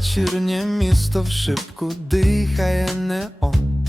вечірнє місто в шибку дихає неон.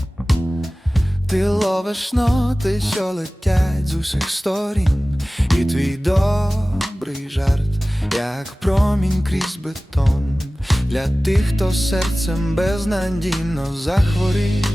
Ти ловиш ноти, що летять з усіх сторін, і твій добрий жарт, як промінь крізь бетон, для тих, хто серцем безнадійно захворів.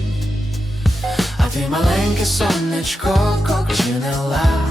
А ти маленьке сонечко кокчинела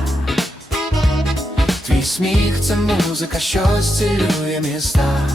Твій сміх це музика, що зцілює міста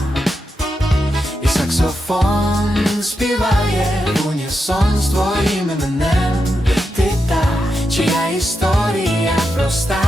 співає. В унісон з твоїм іменем Ти та, чия історія проста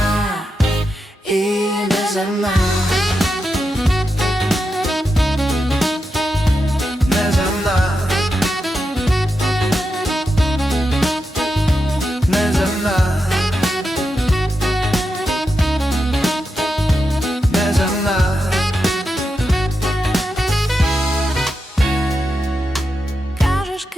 і неземна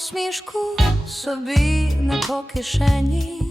посмішку собі не по кишені,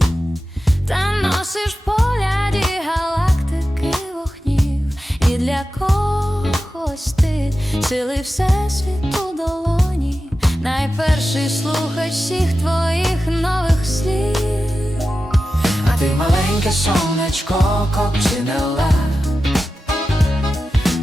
та носиш погляді галактики вогнів, і для когось ти цілий всесвіт у долоні, найперший слухач всіх твоїх нових слів. А ти маленьке сонечко кокчинела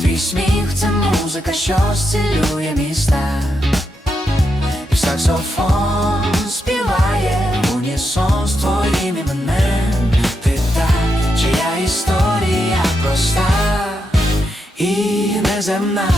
Твій сміх це музика, що зцілює міста саксофон співає унісон з твоїм іменем Ти та, чия історія проста і неземна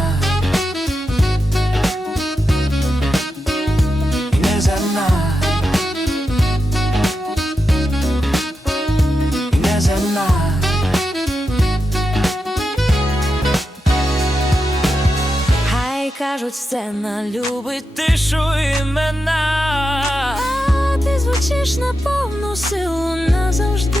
кажуть, сцена любить тишу імена, А ти звучиш на повну силу назавжди.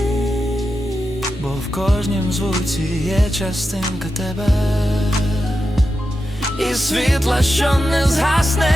Бо в кожнім звуці є частинка тебе. і світла, що не згасне,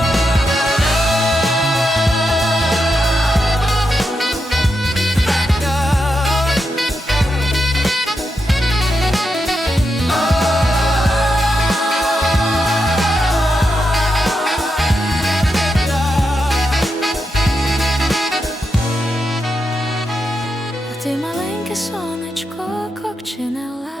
ти маленьке сонечко кокчинела.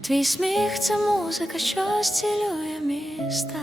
Твій сміх це музика, що зцілює міста.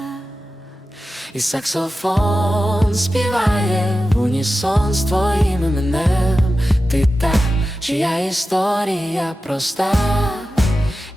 І саксофон співає в унісон з твоїм іменем. Ти та, чия історія проста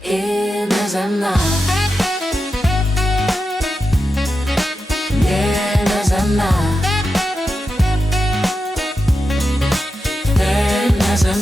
і неземна.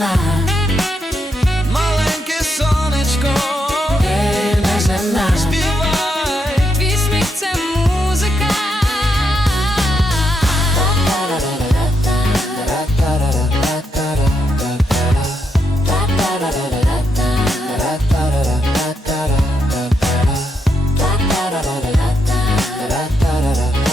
Неземна.